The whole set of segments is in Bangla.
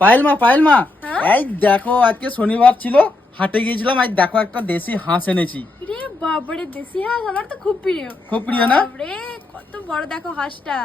পায়েল মা পায়েল মা। হ্যাঁ? এই দেখো আজকে শনিবার ছিল হাটে গিয়েছিলাম আজ দেখো একটা দেশি হাঁস এনেছি। রে বাবারে দেশি হাঁস? আমার তো খুব প্রিয়। খুব প্রিয় না? বাবারে কত বড় দেখো হাঁসটা।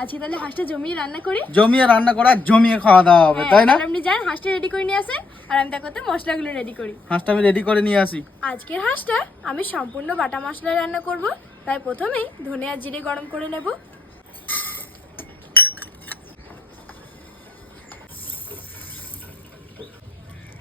আজকে তাহলে হাঁসটা জমিয়ে রান্না করি? জমিয়ে রান্না করা জমিয়ে খাওয়া দাওয়া হবে হ্যাঁ, তাই না? আপনি যান হাঁসটা রেডি করে নিয়ে আসেন আর আমি দেখতে মশলাগুলো রেডি করি। হাঁসটা আমি রেডি করে নিয়ে আসি। আজকের হাঁসটা আমি সম্পূর্ণ বাটা মশলা রান্না করব তাই প্রথমেই ধনে আর জিরে গরম করে নেব।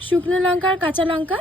শুকনো লঙ্কা আর কাঁচা লঙ্কা?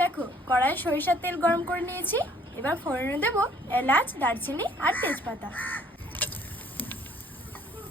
দেখো, কড়াইয়ে সরিষার তেল গরম করে নিয়েছি। এবার ফোড়নে দেব এলাচ, দারচিনি আর তেজপাতা।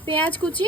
পেঁয়াজ কুচি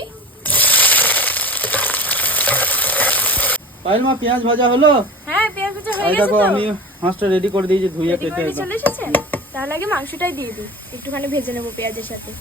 পায়েল মা পেঁয়াজ ভাজা হলো? হ্যাঁ পেঁয়াজ কুচি হয়ে গেছে দেখো আমি হাঁসটা রেডি করে দিয়েছি রেডি কেটে করে চলে এসেছে? তাহলে আগে মাংসটাই দিয়ে দিই। একটুখানি ভেজে নেব পেঁয়াজের সাথে।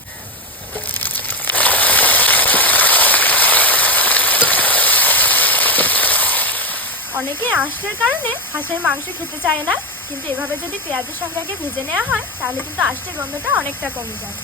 অনেকে আঁশের কারণে হাঁসের মাংস খেতে চায় না কিন্তু এভাবে যদি পেঁয়াজের সঙ্গে আগে ভেজে নেওয়া হয় তাহলে কিন্তু আঁশের গন্ধটা অনেকটা কমে যায়।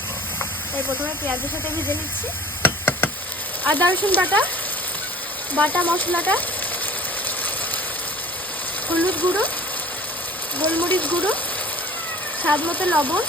তাই প্রথমে পেঁয়াজের সাথে ভেজে নিচ্ছি। আদা রসুন বাটা বাটা মশলাটা হলুদ গুঁড়ো, গোলমরিচ গুঁড়ো, স্বাদ মতো লবণ।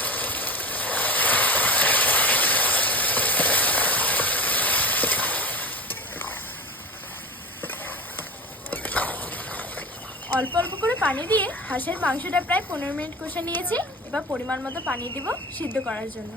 অল্প অল্প করে পানি দিয়ে হাঁসের মাংসটা প্রায় পনেরো মিনিট কষে নিয়েছি। এবার পরিমাণ মতো পানি দিব সিদ্ধ করার জন্য।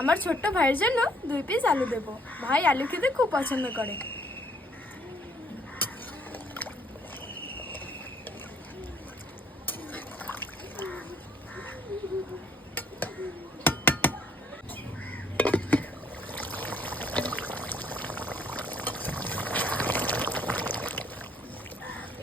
আমার ছোট্ট ভাইয়ের জন্য দুই পিস আলু দেবো। ভাই আলু খেতে খুব পছন্দ করে।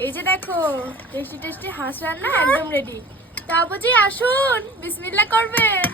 এই যে দেখো, টেস্টি টেস্টি হাঁস রান্না একদম রেডি তা বুঝি আসুন বিসমিল্লা করবেন।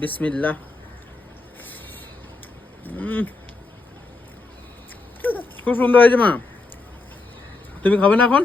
বিসমিল্লাহ। খুব সুন্দর হয়েছে মা। তুমি খাবে না এখন?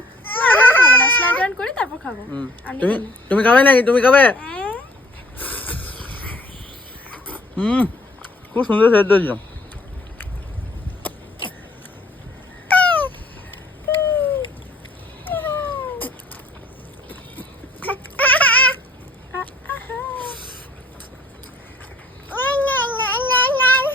তুমি। তুমি খাবে নাকি? তুমি খাবে? হ্যাঁ। হুম খুব সুন্দর সেদ্ধ হয়েছিল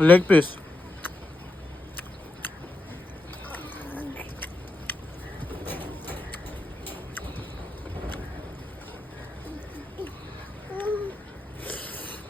লেগ পিস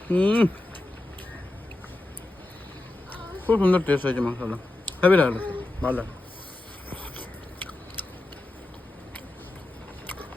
হুম খুব সুন্দর টেস্ট হয়েছে মাংসটা। হেভি লাগল ভালো লাগল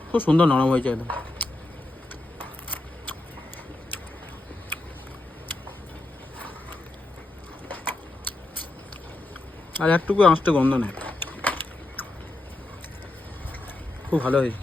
খুব সুন্দর নরম হয়েছে একদম। আর একটুকু আঁচতে গন্ধ নেই খুব ভালো হয়েছে।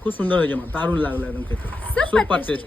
খুব সুন্দর হয়েছে মা। দারুণ লাগল একদম খেতে। সুপার. টেস্ট